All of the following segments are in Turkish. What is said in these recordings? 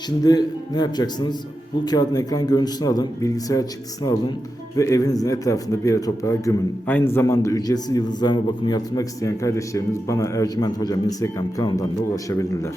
Şimdi ne yapacaksınız? Bu kağıdın ekran görüntüsünü alın, bilgisayar çıktısını alın ve evinizin etrafında bir yere toprağa gömün. Aynı zamanda ücretsiz yıldızlarma bakımı yaptırmak isteyen kardeşlerimiz bana Ercüment Hocam Instagram kanalından da ulaşabilirler.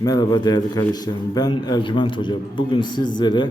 Merhaba değerli kardeşlerim. Ben Ercüment Hoca. Bugün sizlere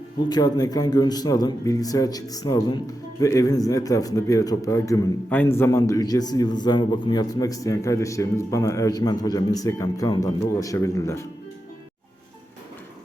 Bu kağıdın ekran görüntüsünü alın, bilgisayar çıktısını alın ve evinizin etrafında bir yere toprağa gömün. Aynı zamanda ücretsiz yıldızlarma bakımı yaptırmak isteyen kardeşlerimiz bana Ercüment Hocam Instagram kanalından da ulaşabilirler.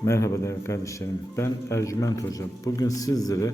Merhaba değerli kardeşlerim. Ben Ercüment Hoca. Bugün sizlere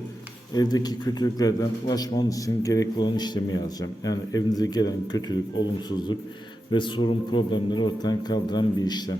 evdeki kötülüklerden ulaşmanız için gerekli olan işlemi yazacağım. Yani evinize gelen kötülük, olumsuzluk ve sorun problemleri ortadan kaldıran bir işlem.